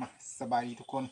มาสบายดีทุกคน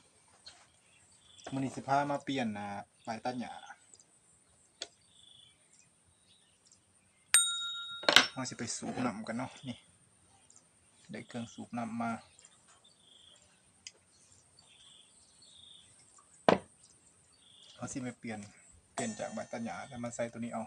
มันนี้สิพามาเปลี่ยนนะปลายตัดหญ้าเราสิไปสูบน้ำกันเนาะนี่ ได้เครื่องสูบน้ำมาเราสิไปเปลี่ยนเปลี่ยนจากใบตัดหญ้าแล้วมาใส่ตัวนี้เอา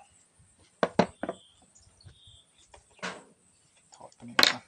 ถอดตัวนี้ออกมา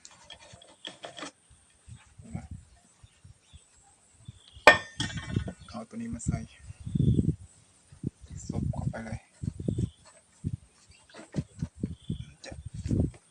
นี่นะเอา ตัวนี้มาใส่ซบเข้าไปเลยจะ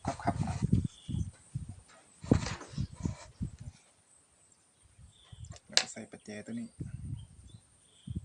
ขับขับๆหน่อยแล้วก็ใส่ประแจตัวนี้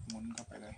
หมุนเข้าไปเลย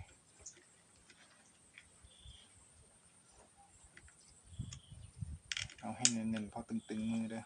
เอาให้เน้นๆพอตึงๆมือเด้อ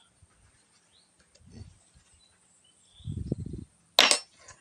นี่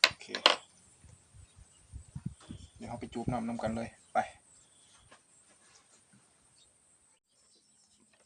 โอเค เดี๋ยวเราไปจูบน้ำน้ำกันเลยไป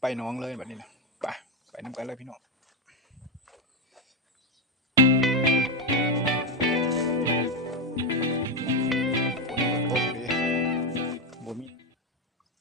ไปน้องเลยแบบนี้นะไปไปน้ำกันเลยพี่น้องฝนก็ตกดีบ่มี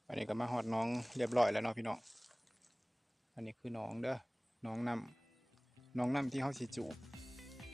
อันนี้ก็มาหอดน้องเรียบร้อยแล้วเนาะพี่น้อง อันนี้คือน้องเด้อ น้องน้ำน้องน้ำที่เขาสิจูบ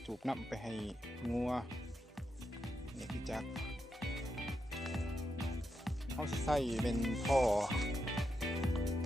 จูบน้ำไปให้งัวนี่คือจัก เขาใส่เป็นท่อ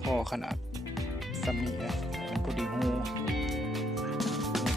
ท่อขนาดซัมมี่นะมันก็ดีหู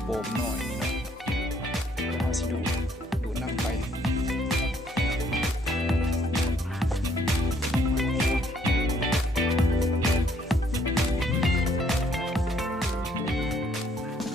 โปมหน่อยนี่เนาะแล้วเขาสิดูดดูดน้ำไป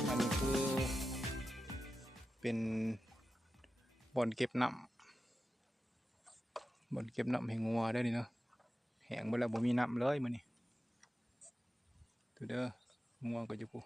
อันนี้คือเป็นบอนเก็บน้ำ บนเก็บน้ำให้งัวได้นี่เนาะแหงไปแล้วบ่มีน้ำเลยมื้อนี้ตัวเด้องัวก็อยู่กู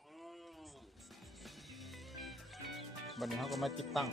บัดนี้เขาก็มาติดตั้ง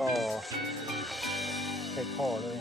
ต่อใส่ท่อเลย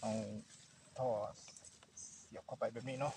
เอาท่อเสียบเข้าไปแบบนี้เนาะ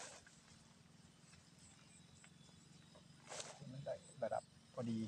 ให้มันได้ระดับพอดี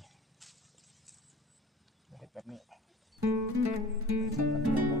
แบบนี้สำหรับเราก็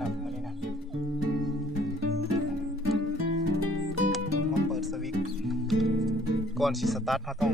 นำมาเลยนะมาเปิดสวิตช์ก่อนสิสตาร์ทเราต้อง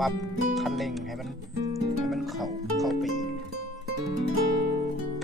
ปรับคันเร่งให้มันให้มันเข้าเข้าไปอีก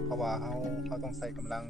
เพราะว่าเขาเขาต้องใส่กำลัง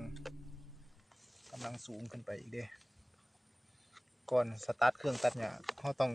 กำลังสูงขึ้นไปอีกเด้ก่อนสตาร์ทเครื่องตัดเนี่ยเขาต้อง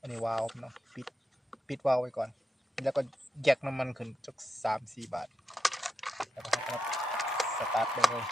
อันนี้วาล์วเนาะปิด ปิดวาล์วไว้ก่อน แล้วก็แยกน้ำมันขึ้นสักสามสี่บาท แล้วก็ครับสตาร์ทไปเลย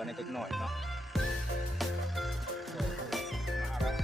อันนี้เล็กหน่อยเนาะมาแล้ว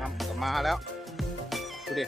นำก็มาแล้ว ดูดิ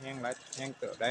แห้งไรแห้งเติบได้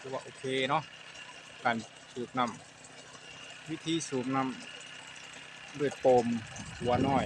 คือว่าโอเคเนาะการสูบน้ำวิธีสูบน้ำด้วยโปมหัวน้อย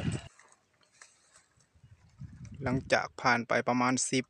หลังจากผ่านไปประมาณสิบ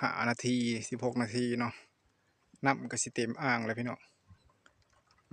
ห้านาทีสิบหกนาทีเนาะน้ำก็สิเต็มอ่างเลยพี่น้อง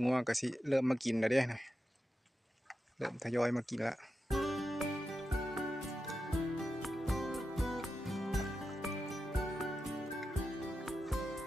งัวก็สิเริ่มมากินแล้วเด้นะเริ่มทยอยมากินแล้ว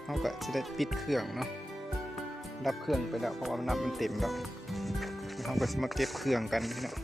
เขาก็จะได้ปิดเครื่องเนาะดับเครื่องไปแล้วเพราะว่าน้ำมันเต็มแล้วเขาก็จะมาเก็บเครื่องกันพี่น้อง